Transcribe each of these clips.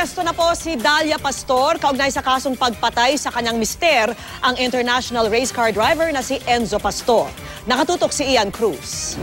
Naaresto na po si Dalia Pastor kaugnay sa kasong pagpatay sa kanyang mister, ang international race car driver na si Enzo Pastor. Nakatutok si Ian Cruz.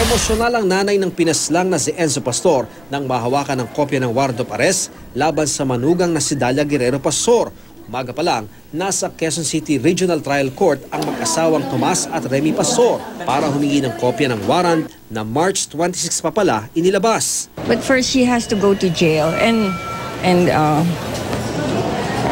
Emosyonal ang nanay ng pinaslang na si Enzo Pastor nang mahawakan ng kopya ng warrant of arrest laban sa manugang na si Dalia Guerrero Pastor. Umaga pa lang, nasa Quezon City Regional Trial Court ang mag-asawang Tomas at Remy Pastor para humingi ng kopya ng warrant na March 26 pa pala inilabas. But first, she has to go to jail and and uh,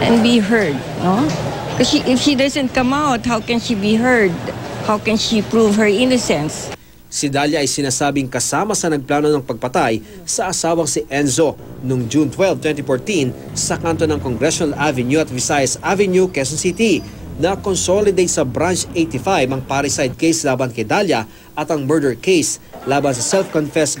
and be heard, no? Because if she doesn't come out, how can she be heard? How can she prove her innocence? Si Dalia ay sinasabing kasama sa nagplano ng pagpatay sa asawang si Enzo noong June 12, 2014 sa kanto ng Congressional Avenue at Visayas Avenue, Quezon City na consolidate sa Branch 85 ang parricide case laban kay Dalia at ang murder case laban sa self-confessed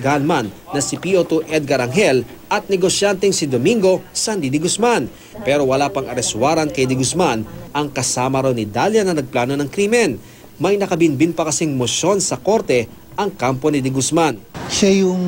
gunman na si PO2 Edgar Angel at negosyanteng si Domingo Sandy Di Guzman. Pero wala pang arrest warrant kay Di Guzman ang kasama raw ni Dalia na nagplano ng krimen. May nakabinbin pa kasing motion sa korte ang kampo ni Di Guzman. siya yung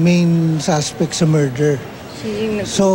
main suspect sa murder. So,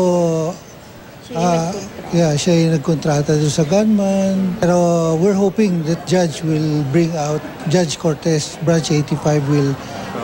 nagkontra. yeah, siya yung nagkontrata doon sa gunman. Pero we're hoping that judge will bring out, Judge Cortez, Branch 85 will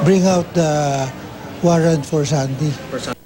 bring out the warrant for Sandy.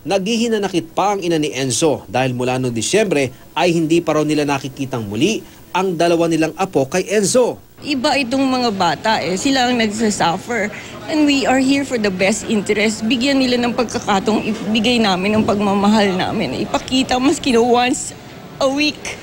Naghihinanakit pa ang ina ni Enzo dahil mula noong Disyembre ay hindi pa raw nila nakikitang muli ang dalawa nilang apo kay Enzo. Iba itong mga bata eh. Sila ang nagsasuffer. And we are here for the best interest. Bigyan nila ng pagkakatong ibigay namin ng pagmamahal namin. Ipakita maski na once a week.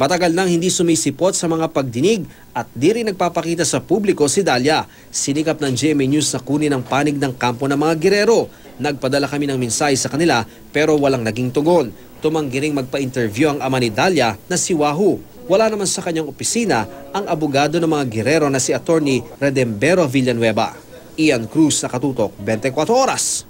Matagal nang hindi sumisipot sa mga pagdinig at di rin nagpapakita sa publiko si Dalia. Sinikap ng GMA News na kunin ang panig ng kampo ng mga girero. Nagpadala kami ng mensahe sa kanila pero walang naging tugon. Tumanggi ring magpa-interview ang ama ni Dalia na si Wahoo. Wala naman sa kanyang opisina ang abogado ng mga girero na si Attorney Redembero Villanueva. Ian Cruz, Nakatutok, 24 Oras.